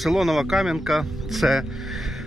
Село Нова Кам'янка це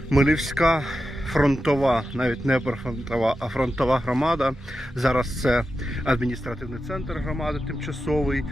Милівська фронтова, навіть не прифронтова, а фронтова громада. Зараз це адміністративний центр громади тимчасовий.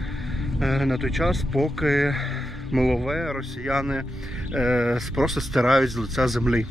Е, На той час, поки милове росіяни е, просто стирають з лиця землі.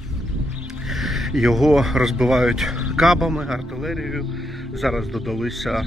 Його розбивають кабами, артилерією. Зараз додалися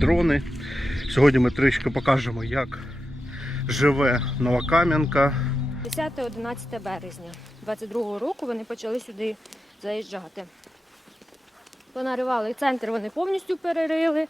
дрони. Сьогодні ми трішки покажемо, як живе Нова Кам'янка. 10-11 березня 22-го року вони почали сюди заїжджати. Понаривали центр, вони повністю перерили,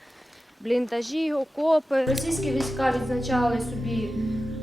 бліндажі, окопи. Російські війська відзначали собі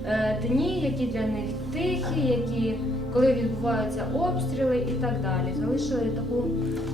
е, дні, які для них тихі, які, коли відбуваються обстріли і так далі. Залишили таку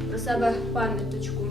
про себе пам'яточку.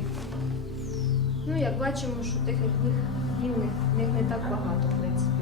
Ну, як бачимо, що тихих днів в них не так багато, в принципі.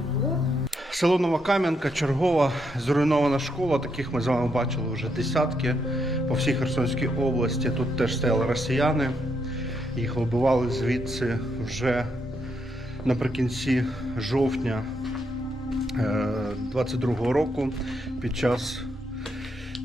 Село Нова Кам'янка, чергова зруйнована школа. Таких ми з вами бачили вже десятки по всій Херсонській області. Тут теж стояли росіяни. Їх вибивали звідси вже наприкінці жовтня 22-го року під час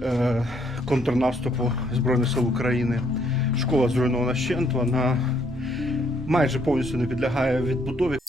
е, контрнаступу Збройних сил України. Школа зруйнована вщент, вона майже повністю не підлягає відбудові.